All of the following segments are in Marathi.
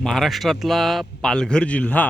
महाराष्ट्रातला पालघर जिल्हा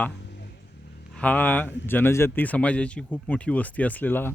हा जनजाती समाजाची खूप मोठी वस्ती असलेला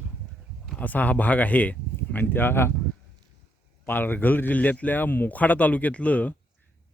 असा हा भाग आहे. आणि त्या पालघर जिल्ह्यातल्या मोखाडा तालुक्यातलं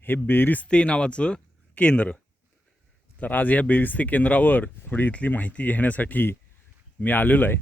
हे बेरिस्ते नावाचं केंद्र. तर आज ह्या बेरिस्ते केंद्रावर थोडी इथली माहिती घेण्यासाठी मी आलेलो आहे.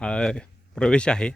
हा प्रवेश आहे.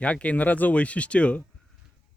ह्या केंद्राचं वैशिष्ट्य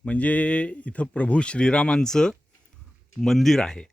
म्हणजे इथं प्रभू श्रीरामांचं मंदिर आहे.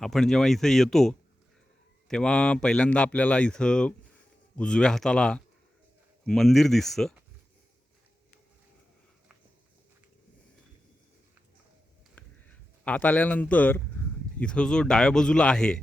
आपण जेव्हा इथं येतो तेव्हा पहिल्यांदा आपल्याला इथं उजव्या हाताला मंदिर दिसतं. आत आल्यानंतर इथं जो डाव्या बाजूला आहे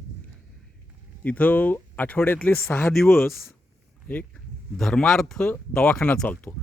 इथं आठवड्यातले सहा दिवस एक धर्मार्थ दवाखाना चालतो.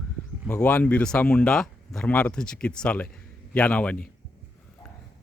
भगवान बिरसा मुंडा धर्मार्थ चिकित्सालय या नावाने.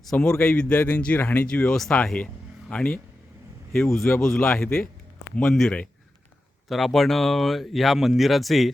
समोर काही विद्यार्थ्यांची राहण्याची व्यवस्था आहे आणि हे उजव्या बाजूला आहे ते मंदिर आहे. तर आपण ह्या मंदिराचे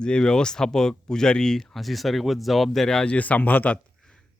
जे व्यवस्थापक पुजारी अशी सर्व जबाबदाऱ्या जे सांभाळतात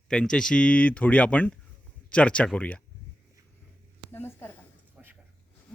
त्यांच्याशी थोडी आपण चर्चा करूया. नमस्कार.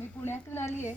मी पुण्यातून आली आहे.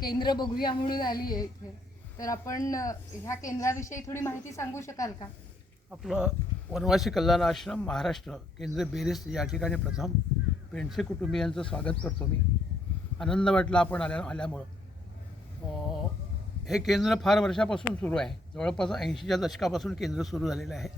केंद्र बघूया म्हणून आली आहे इथे. तर आपण ह्या केंद्राविषयी थोडी माहिती सांगू शकाल का? आपलं वनवासी कल्याण आश्रम महाराष्ट्र केंद्र बेरीस या ठिकाणी प्रथम पेंडसे कुटुंबियांचं स्वागत करतो मी. आनंद वाटला आपण आल्या आल्यामुळं. हे केंद्र फार वर्षापासून सुरू आहे. जवळपास ऐंशीच्या दशकापासून केंद्र सुरू झालेलं आहे.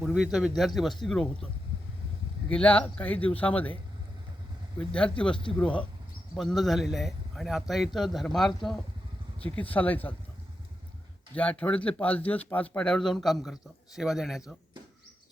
पूर्वीचं विद्यार्थी वसतिगृह होतं. गेल्या काही दिवसामध्ये विद्यार्थी वसतिगृह बंद झालेलं आहे आणि आता इथं धर्मार्थ चिकित्सालय चालतं. ज्या आठवड्यातले पाच दिवस पाच पाड्यावर जाऊन काम करतं सेवा देण्याचं.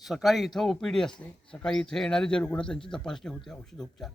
सकाळी इथं ओ पी डी असते. सकाळी इथे येणारे जे रुग्ण त्यांची तपासणी होते औषधोपचार.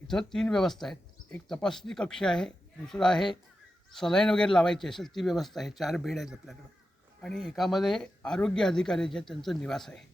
इथं तीन व्यवस्था आहेत. एक तपासणी कक्ष आहे दुसरा आहे सलाईन वगैरे लावायची असेल ती व्यवस्था आहे. चार बेड आहेत आपल्याकडं. आणि एकामध्ये आरोग्य अधिकारी जे त्यांचं निवास आहे.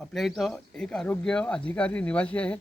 आपल्या इथं एक आरोग्य अधिकारी निवासी आहेत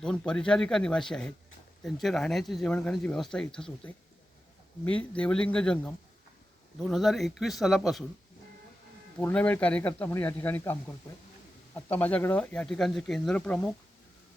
दोन परिचारिका निवासी आहेत. त्यांचे राहण्याची जेवण करण्याची व्यवस्था इथंच होते. मी देवलिंग जंगम दोन हजार एकवीस सालापासून पूर्णवेळ कार्यकर्ता म्हणून या ठिकाणी काम करतो आहे आत्ता माझ्याकडं या ठिकाणचे केंद्र प्रमुख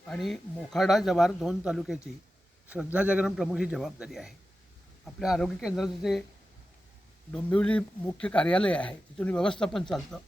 आणि मोखाडा जवार दोन तालुक्याची श्रद्धा जागरण प्रमुख ही जबाबदारी आहे. आपल्या आरोग्य केंद्राचं जे डोंबिवली मुख्य कार्यालय आहे तिथून व्यवस्थापन चालतं.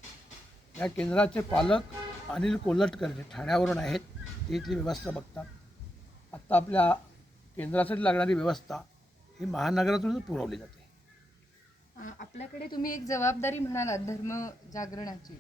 या केंद्राचे पालक अनिल कोल्हटकर जे ठाण्यावरून आहेत ते इथली व्यवस्था बघतात. आत्ता आपल्या केंद्रासाठी लागणारी व्यवस्था ही महानगरातूनच पुरवली जाते. आपल्याकडे तुम्ही एक जबाबदारी म्हणालात धर्म जागरणाची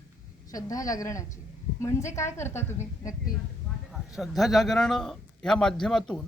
श्रद्धा जागरणाची. म्हणजे काय करता तुम्ही नक्की श्रद्धा जागरण ह्या माध्यमातून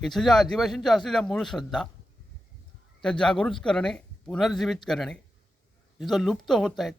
इथं ज्या आदिवासींच्या असलेल्या मूळ श्रद्धा त्या जागृत करणे पुनर्जीवित करणे जिथं लुप्त होत आहेत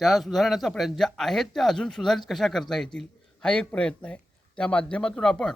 त्या सुधारण्याचा प्रयत्न ज्या आहेत त्या अजून सुधारित कशा करता येतील हा एक प्रयत्न आहे. त्या माध्यमातून आपण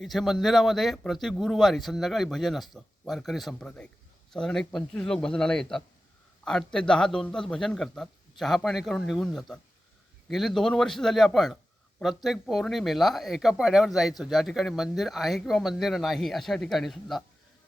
इथे मंदिरामध्ये प्रति गुरुवारी संध्याकाळी भजन असतं वारकरी संप्रदायिक. साधारण एक पंचवीस लोक भजनाला येतात. आठ ते दहा दोन तास भजन करतात. चहापाणी करून निघून जातात. गेली दोन वर्ष झाली आपण प्रत्येक पौर्णिमेला एका पाड्यावर जायचं. ज्या ठिकाणी मंदिर आहे किंवा मंदिर नाही अशा ठिकाणी सुद्धा.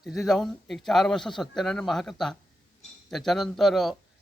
तिथे जाऊन एक चार वाजता सत्यनारायण महाकथा त्याच्यानंतर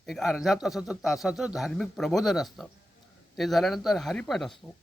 एक अर्ध्या तासाचं तासाचं धार्मिक प्रबोधन असतं. ते झाल्यानंतर हरिपाठ असतो.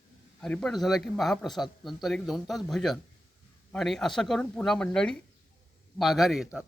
हरिपाठ झाला की महाप्रसाद नंतर एक दोन तास भजन आणि असं करून पुन्हा मंडळी माघारी येतात.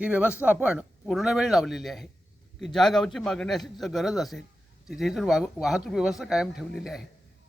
ही व्यवस्था आपण पूर्ण वेळ लावलेली आहे की ज्या गावची मागणी असेल तिथं गरज असेल तिथे इथून वाह वाहतूक व्यवस्था कायम ठेवलेली आहे.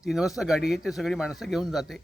तीन वाजता गाडी येते सगळी माणसं घेऊन जाते.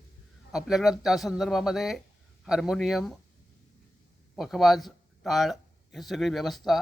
आपल्याकडं त्या संदर्भामध्ये हार्मोनियम पखवाज टाळ हे सगळी व्यवस्था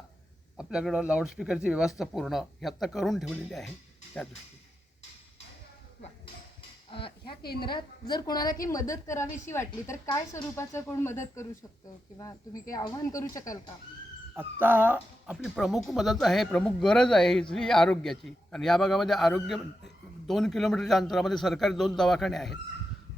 आपल्याकडं लाऊडस्पीकरची व्यवस्था पूर्ण ही आत्ता करून ठेवलेली आहे त्या दृष्टीने. ह्या केंद्रात जर कोणाला काही मदत करावीशी वाटली तर काय स्वरूपाचं कोण मदत करू शकतो? किंवा तुम्ही काही आव्हान करू शकाल का? आत्ता आपली प्रमुख मदत आहे प्रमुख गरज आहे इथली आरोग्याची. कारण या भागामध्ये आरोग्य दोन किलोमीटरच्या अंतरामध्ये सरकारी दोन दवाखाने आहेत.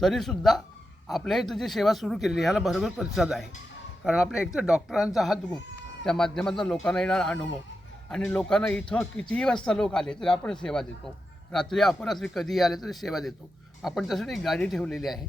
तरीसुद्धा आपल्या इथं जी सेवा सुरू केलेली ह्याला भरघोस प्रतिसाद आहे. कारण आपल्या एकतर डॉक्टरांचा हात गुण त्या माध्यमातून लोकांना येणारा अनुभव. आणि लोकांना इथं कितीही वाजता लोक आले तरी आपण सेवा देतो. रात्री अपरात्री कधीही आले तरी सेवा देतो. आपण त्यासाठी गाडी ठेवलेली आहे.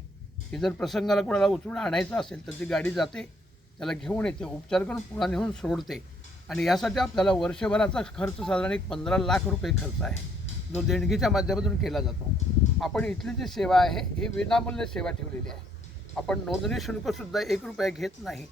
की जर प्रसंगाला कोणाला उचलून आणायचं असेल तर ती गाडी जाते त्याला घेऊन येते उपचार करून पुन्हा नेऊन सोडते. आणि यासाठी आपल्याला वर्षभराचा खर्च साधारण एक पंधरा लाख रुपये खर्च आहे. जो देणगीच्या माध्यमातून केला जातो. आपण इथली जी सेवा आहे ही विनामूल्य सेवा ठेवलेली आहे. आपण नोंदणी शुल्कसुद्धा एक रुपया घेत नाही.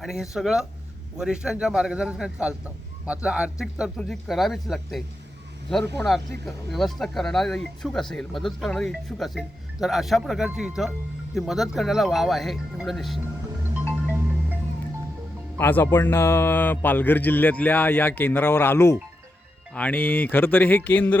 आणि हे सगळं वरिष्ठांच्या मार्गदर्शनात चालतं. मात्र आर्थिक तरतुदी करावीच लागते. जर कोण आर्थिक व्यवस्था करणारा इच्छुक असेल मदत करणारी इच्छुक असेल तर अशा प्रकारची इथं ती मदत करण्याला वाव आहे एवढं निश्चित. आज आपण पालघर जिल्ह्यातल्या या केंद्रावर आलो आणि खरं तर हे केंद्र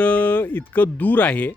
इतकं दूर आहे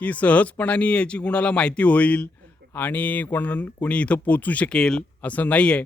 की सहजपणाने याची कुणाला माहिती होईल आणि कोण कोणी इथं पोचू शकेल असं नाही आहे.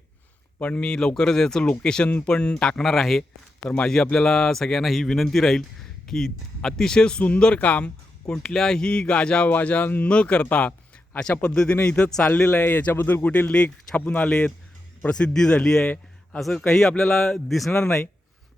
पण मी लवकरच याचं लोकेशन पण टाकणार आहे. तर माझी आपल्याला सगळ्यांना ही विनंती राहील की अतिशय सुंदर काम कुठल्याही गाजावाजा न करता अशा पद्धतीने इथं चाललेलं आहे. याच्याबद्दल कुठे लेख छापून आले आहेत प्रसिद्धी झाली आहे असं काही आपल्याला दिसणार नाही.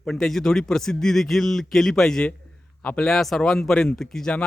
पण त्याची थोडी प्रसिद्धी देखील केली पाहिजे. आपल्या सर्वांपर्यंत की ज्यांना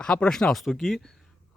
हा प्रश्न असतो की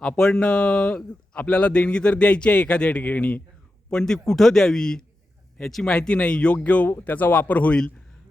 आपण आपल्याला देणगी तर द्यायची आहे एखाद्या ठिकाणी पण ती कुठं द्यावी ह्याची माहिती नाही. योग्य त्याचा वापर होईल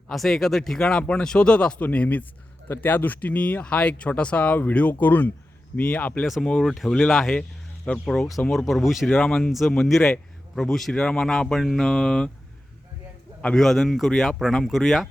असं एखादं ठिकाण आपण शोधत असतो नेहमीच. तर त्या दृष्टीने हा एक छोटासा व्हिडिओ करून मी आपल्यासमोर ठेवलेला आहे. तर प्र समोर प्रभू श्रीरामांचं मंदिर आहे. प्रभू श्रीरामांना आपण अभिवादन करूया प्रणाम करूया.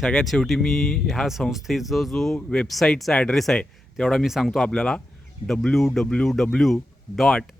सगळ्यात शेवटी मी ह्या संस्थेचं जो वेबसाईटचा ॲड्रेस आहे तेवढा मी सांगतो आपल्याला. W W W dot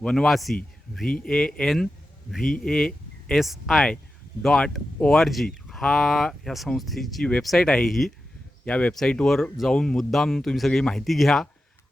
Vanvasi V A N V A S I dot O R G हा ह्या संस्थेची वेबसाईट आहे ही. या वेबसाईटवर जाऊन मुद्दाम तुम्ही सगळी माहिती घ्या.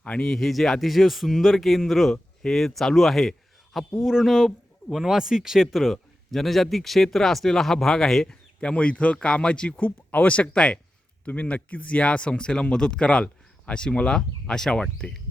आणि हे जे अतिशय सुंदर केंद्र हे चालू आहे हा पूर्ण वनवासी क्षेत्र जनजाती क्षेत्र असलेला हा भाग आहे. त्यामुळे इथं कामाची खूप आवश्यकता आहे. तुम्ही नक्कीच या संस्थेला मदत कराल अशी मला आशा वाटते.